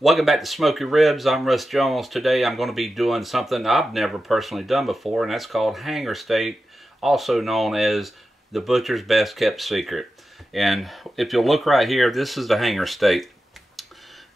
Welcome back to Smoky Ribs. I'm Russ Jones. Today I'm going to be doing something I've never personally done before, and that's called hanger steak, also known as the butcher's best kept secret. And if you'll look right here, this is the hanger steak.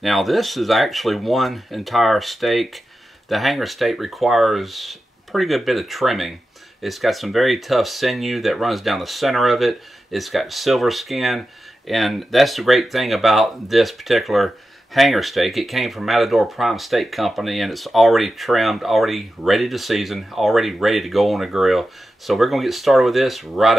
Now this is actually one entire steak. The hanger steak requires a pretty good bit of trimming. It's got some very tough sinew that runs down the center of it. It's got silver skin, and that's the great thing about this particular hanger steak. It came from Matador Prime Steak Company and it's already trimmed, already ready to season, already ready to go on a grill. So we're going to get started with this right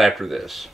after this.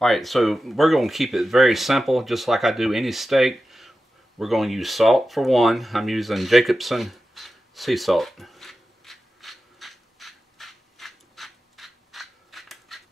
Alright, so we're going to keep it very simple, just like I do any steak. We're going to use salt for one. I'm using Jacobsen sea salt.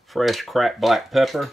Fresh cracked black pepper.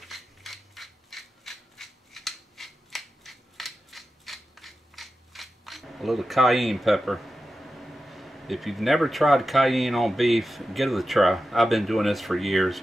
A little cayenne pepper. If you've never tried cayenne on beef, give it a try. I've been doing this for years.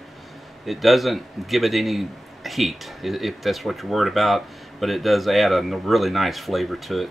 It doesn't give it any heat if that's what you're worried about but it does add a really nice flavor to it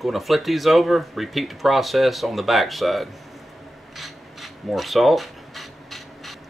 going to flip these over repeat the process on the back side more salt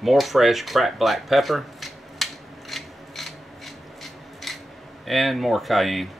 more fresh cracked black pepper and more cayenne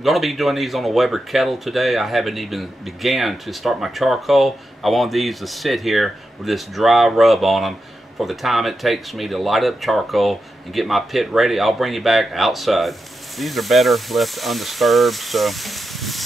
I'm going to be doing these on a Weber kettle today. I haven't even began to start my charcoal. I want these to sit here with this dry rub on them for the time it takes me to light up charcoal and get my pit ready. I'll bring you back outside. These are better left undisturbed, so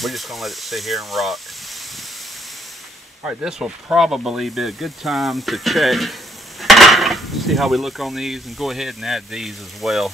we're just to let it sit here and rock. Alright, this will probably be a good time to check, see how we look on these, and go ahead and add these as well.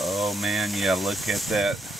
Oh man, yeah, look at that.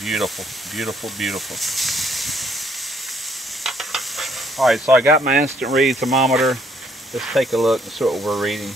Beautiful, beautiful, beautiful. All right, so I got my instant read thermometer. Let's take a look and see what we're reading.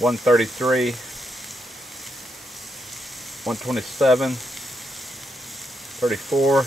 133, 127, 34,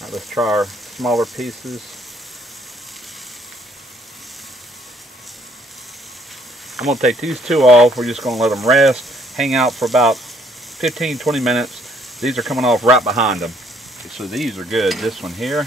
Now let's try our smaller pieces. I'm going to take these two off. We're just going to let them rest, hang out for about 15-20 minutes. These are coming off right behind them. So these are good. This one here.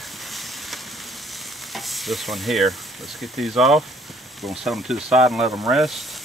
This one here. Let's get these off. We're going to set them to the side and let them rest.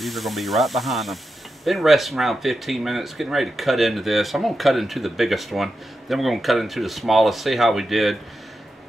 These are going to be right behind them. Been resting around 15 minutes, getting ready to cut into this. I'm going to cut into the biggest one. Then we're going to cut into the smallest, see how we did.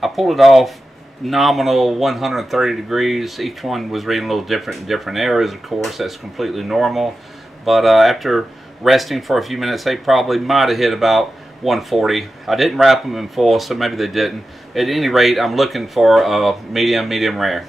I pulled it off nominal 130 degrees. Each one was reading a little different in different areas, of course. That's completely normal. But uh, after resting for a few minutes, they probably might have hit about 140. I didn't wrap them in foil, so maybe they didn't. At any rate, I'm looking for a medium, medium rare.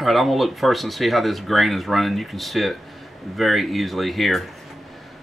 All right, I'm gonna look first and see how this grain is running. You can see it very easily here.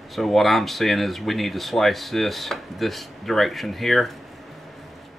So what I'm seeing is we need to slice this this direction here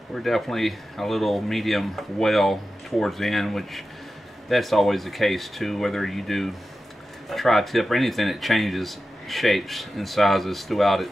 we're definitely a little medium well towards the end, which that's always the case too, whether you do tri-tip or anything that changes shapes and sizes throughout it.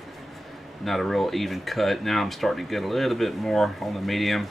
Not a real even cut. Now I'm starting to get a little bit more on the medium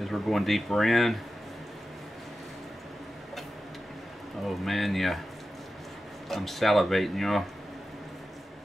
as we're going deeper in. Oh man, yeah. I'm salivating, y'all.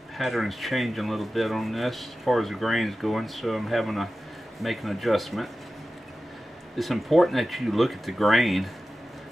Pattern's changing a little bit on this as far as the grain's going, so I'm having a make an adjustment. It's important that you look at the grain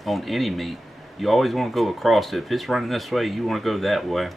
on any meat. You always want to go across it. If it's running this way, you want to go that way.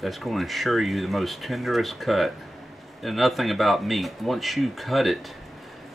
That's going to ensure you the most tenderest cut. And another thing about meat, once you cut it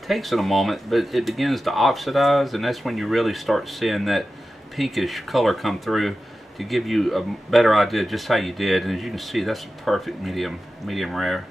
takes it a moment, but it begins to oxidize, and that's when you really start seeing that pinkish color come through to give you a better idea just how you did. And as you can see, that's a perfect medium, medium rare.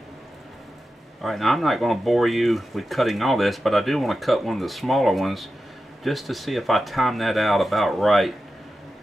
All right, now I'm not going to bore you with cutting all this, but I do want to cut one of the smaller ones just to see if I time that out about right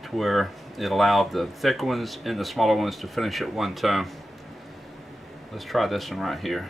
to where it allowed the thick ones and the smaller ones to finish at one time. Let's try this one right here.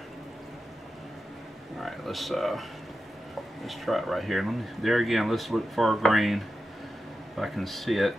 All right, let's uh, let's try it right here. Let me, there again, let's look for a grain if I can see it.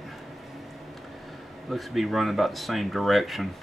Looks to be running about the same direction.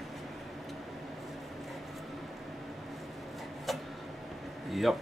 Yep,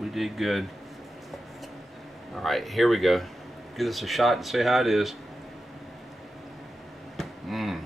we did good. All right, here we go. Give this a shot and see how it is. Mmm.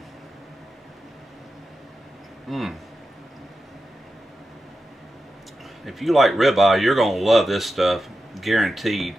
Mmm. If you like ribeye, you're going to love this stuff, guaranteed.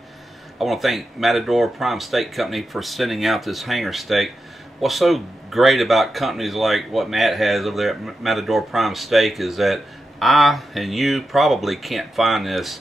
I want to thank Matador Prime Steak Company for sending out this hanger steak. What's so great about companies like what Matt has over there at Matador Prime Steak is that I and you probably can't find this.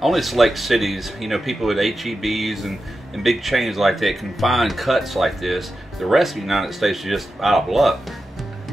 Only select cities, you know, people with HEBs and, and big chains like that can find cuts like this. The rest of the United States is just out of luck.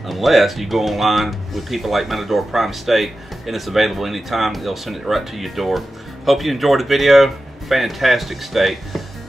Unless you go online with people like Matador Prime Steak and it's available anytime, they'll send it right to your door. Hope you enjoyed the video. Fantastic steak.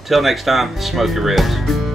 Till next time, smoke your ribs.